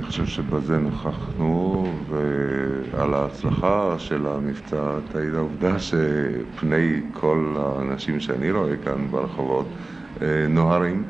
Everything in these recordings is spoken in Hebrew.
אני חושב שבזה נוכחנו, ועל ההצלחה של המבצע תעיד העובדה שפני כל האנשים שאני רואה כאן ברחובות אה, נוהרים.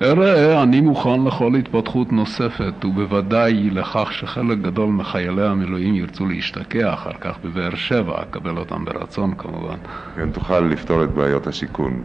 ראה, אני מוכן לכל התפתחות נוספת, ובוודאי לכך שחלק גדול מחיילי המילואים ירצו להשתקע אחר כך בבאר שבע, אקבל אותם ברצון כמובן. כן, תוכל לפתור את בעיות השיכון.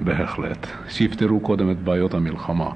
בהחלט. שיפתרו קודם את בעיות המלחמה.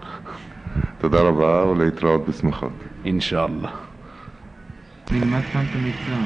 תודה רבה ולהתראות בשמחות. אינשאללה. נלמד כאן את המצווה.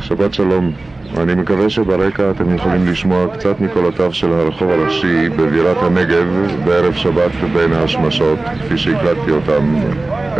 שבת שלום. אני מקווה שברקע אתם יכולים לשמוע קצת מקולותיו של הרחוב הראשי בבירת הנגב בערב שבת בין ההשמשות, כפי שהקלטתי אותם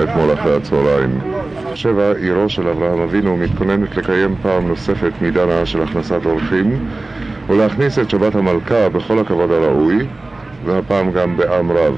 אתמול אחרי הצהריים. שבע, עירו של אברהם אבינו, מתכוננת לקיים פעם נוספת מידנה של הכנסת אורחים ולהכניס את שבת המלכה בכל הכבוד הראוי, והפעם גם בעם רב.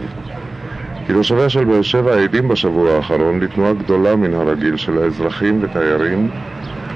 כי תושביה של באר שבע עדים בשבוע האחרון לתנועה גדולה מן הרגיל של האזרחים ותיירים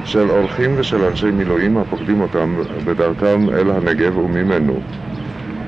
של אורחים ושל אנשי מילואים הפוקדים אותם בדרכם אל הנגב וממנו.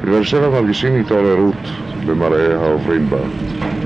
בבאר שבע מרגישים התעוררות במראה העוברים בה.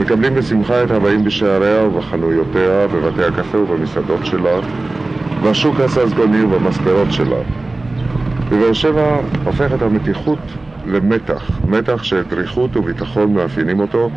מקבלים בשמחה את הבאים בשעריה ובחנויותיה, בבתי הקפה ובמסעדות שלה, בשוק הססגוני ובמספרות שלה. בבאר שבע הופכת המתיחות למתח, מתח שדריכות וביטחון מאפיינים אותו,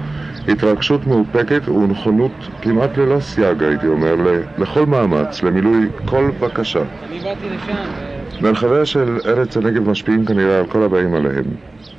התרגשות מאופקת ונכונות כמעט ללא סייג, הייתי אומר, לכל מאמץ, למילוי כל בקשה. אני באתי לשם. מרחביה של ארץ הנגב משפיעים כנראה על כל הבאים עליהם.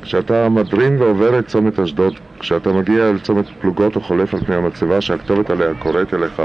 כשאתה מדרין ועובר את צומת אשדוד, כשאתה מגיע אל צומת פלוגות או חולף על פני המצבה שהכתובת עליה קוראת אליך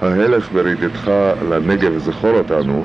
ההלך ברידתך לנגב זכור אותנו,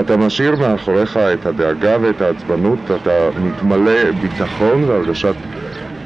אתה משאיר מאחוריך את הדאגה ואת העצבנות, אתה מתמלא ביטחון והרגשת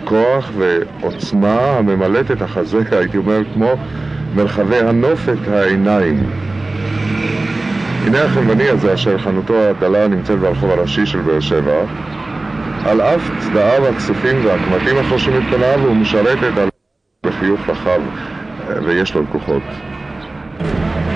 כוח ועוצמה הממלאת את החזה, הייתי אומר, כמו מרחבי הנוף את העיניים. הנה החלבני הזה, אשר חנותו הדלה נמצאת ברחוב הראשי של באר שבע, על אף צדעיו הכסופים והקמטים החושים את פניו, הוא משרת את על... בחיוך רחב, ויש לו לקוחות.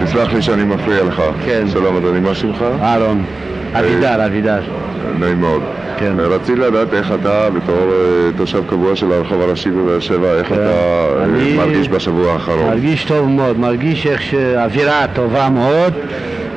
תסלח לי שאני מפריע לך. כן. שלום אדוני, מה שמך? אהלון. אבידר, אבידר. נעים מאוד. כן. רציתי לדעת איך אתה, בתור אה, תושב קבוע של הרחוב הראשי בבאר שבע, איך כן. אתה אה, אני- מרגיש בשבוע האחרון? מרגיש טוב מאוד, מרגיש איך שאווירה טובה מאוד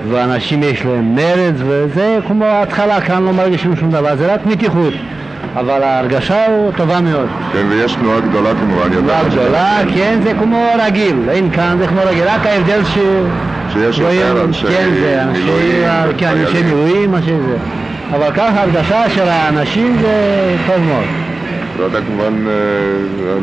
ואנשים יש להם מרץ וזה כמו ההתחלה, כאן לא מרגישים שום דבר, זה רק מתיחות אבל ההרגשה הוא טובה מאוד. כן, ויש תנועה גדולה כמובן, תנועה גדולה, כן, זה כמו רגיל, אין כאן זה כמו רגיל, רק ההבדל ש... שיש יותר אנשי כן, מילואים כן, אנשי. מילואים, מה שזה. אבל ככה ההרגשה של האנשים זה טוב מאוד. ואתה כמובן, אה,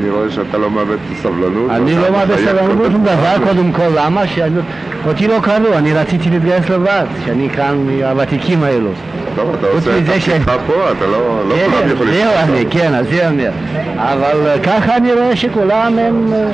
אני רואה שאתה לא מאבד את הסבלנות. אני לא מאבד סבלנות הזמן. דבר, קודם כל, למה? שאני- אותי לא קראו, אני רציתי להתגייס לבד, שאני כאן מהוותיקים האלו. טוב, אתה עושה את תפקידך פה, אתה לא לא כן, כולם יכולים... זהו. אני, כן, אז זה אומר. אבל אה, ככה אני רואה שכולם הם... אה,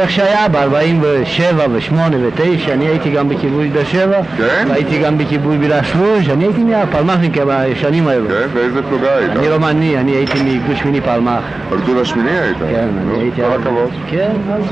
איך שהיה ב-47 ו-8 ו-9, אני הייתי גם בכיבוי באר שבע, כן? והייתי גם בכיבוי בירה שלוש, אני הייתי מהפלמ"חניקים בשנים האלו. כן, באיזה פלוגה היית? אני לא מאמין, אני הייתי מגדוד שמיני פלמ"ח. בגדוד השמיני היית? כן, אני הייתי... כל הכבוד. כן, אז...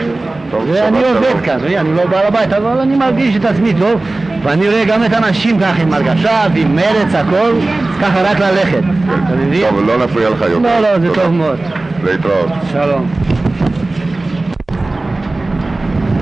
ואני עובד. כאן, אני לא בעל הבית, אבל אני מרגיש את עצמי טוב, ואני רואה גם את האנשים ככה עם הרגשה ועם מרץ, הכל, ככה רק ללכת. אתה מבין? טוב, לא נפריע לך יותר. לא, לא, זה. טוב מאוד. להתראות. שלום.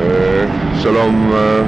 אה, שלום, אה,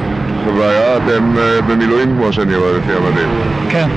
חבריה, אתם אה, במילואים כמו שאני רואה לפי המדים. כן,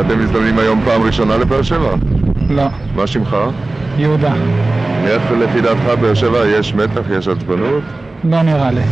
אתם מזדמנים היום פעם ראשונה לבאר שבע? לא, מה שמך? יהודה, איך לפי דעתך באר שבע יש מתח, יש עצבנות? לא נראה לי.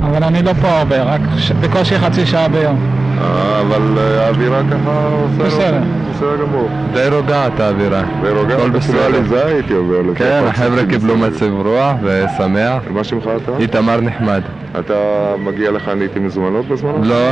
אבל אני לא פה הרבה, רק ש... בקושי חצי שעה ביום. אה, אבל אה, האווירה ככה עושה... בסדר. בסדר גמור. די רוגעת האווירה. ורוגע, הכל אפילו בסדר. עליזה הייתי עובר. כן, החבר'ה קיבלו. מצב רוח ושמח. מה שמך אתה? איתמר נחמד. אתה מגיע לכאן לעיתים מזומנות בזמן? לא,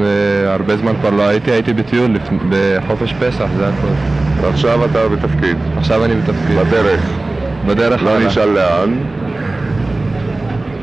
והרבה זמן כבר לא הייתי, הייתי בטיול בחופש פסח, זה הכל. ועכשיו אתה בתפקיד. עכשיו אני בתפקיד. בדרך. בדרך לא. נשאל לאן.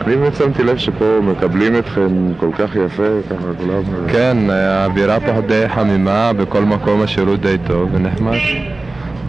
אני באמת שמתי לב שפה מקבלים אתכם כל כך יפה, ככה כולם... כן, האווירה פה די חמימה, בכל מקום השירות די טוב ונחמד.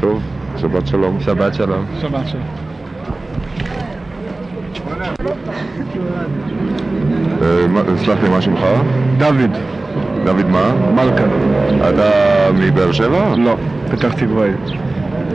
טוב, שבת שלום. שבת שלום. שבת שלום. אה, מה- סלח לי, מה שמך? דוד, דוד מה? מלכה. אתה מבאר שבע? לא, פתח תקוואי.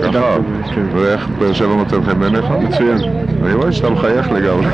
ככה. כן. ואיך באר שבע מוצא חן בעיניך? מצוין. אני רואה שאתה מחייך לגמרי.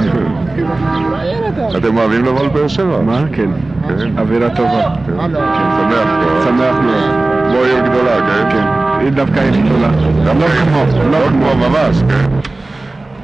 אתם אוהבים לבוא לבאר שבע? מה? כן. כן. אווירה טובה. כן. שמח מאוד. שמח מאוד. כמו עיר גדולה, כן? כן. היא דווקא עיר גדולה. גם לא. כמו, לא כמו ממש, כן.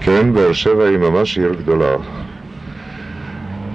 כן, באר שבע היא ממש עיר גדולה.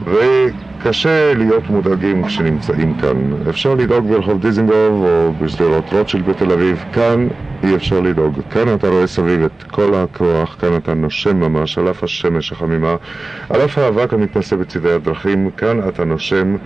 וקשה להיות מודאגים כשנמצאים כאן. אפשר לדאוג ברחוב דיזנגוף או בשדרות רוטשילד בתל אביב, כאן אי אפשר לדאוג. כאן אתה רואה סביב את כל הכוח, כאן אתה נושם ממש, על אף השמש החמימה, על אף האבק המתנשא בצדי הדרכים, כאן אתה נושם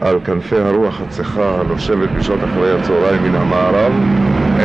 על כנפי הרוח הצחה הנושבת בשעות אחרי הצהריים מן המערב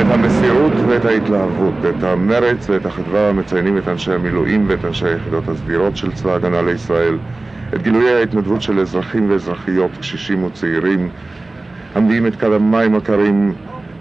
את המסירות ואת ההתלהבות, את המרץ ואת החדווה המציינים את אנשי המילואים ואת אנשי היחידות הסדירות של צבא ההגנה לישראל, את גילויי ההתנדבות של אזרחים ואזרחיות, קשישים וצעירים, המביאים את כד המים הקרים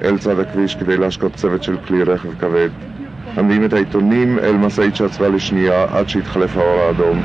אל צד הכביש כדי להשקות צוות של כלי רכב כבד, המביאים את העיתונים אל משאית שעצרה לשנייה עד שהתחלף האור האדום,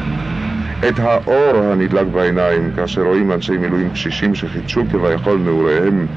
את האור הנדלק בעיניים כאשר רואים אנשי מילואים קשישים שחידשו כביכול נעוריהם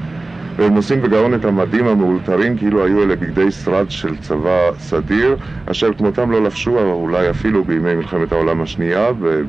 והם נושאים בגאון את המדים המאולתרים כאילו היו אלה בגדי שרד של צבא סדיר אשר כמותם לא לבשו אולי אפילו בימי מלחמת העולם השנייה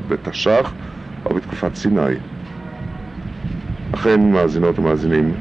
בתש"ח או בתקופת סיני. אכן, מאזינות ומאזינים,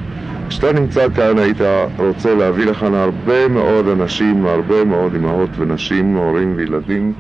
כשאתה נמצא כאן היית רוצה להביא לכאן הרבה מאוד אנשים, הרבה מאוד אמהות ונשים, הורים וילדים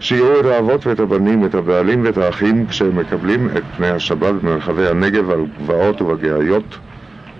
שיראו את האבות ואת הבנים, את הבעלים ואת האחים כשהם מקבלים את פני השבת במרחבי הנגב על גבעות ובגאיות,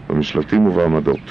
במשלטים ובעמדות.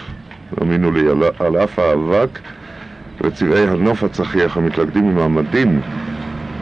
האמינו לי, על, על אף האבק וצבעי הנוף הצחיח המתלכדים עם המדים,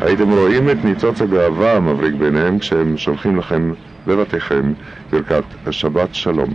הייתם רואים את ניצוץ הגאווה המבריק ביניהם כשהם שולחים לכם בבתיכם ברכת השבת שלום.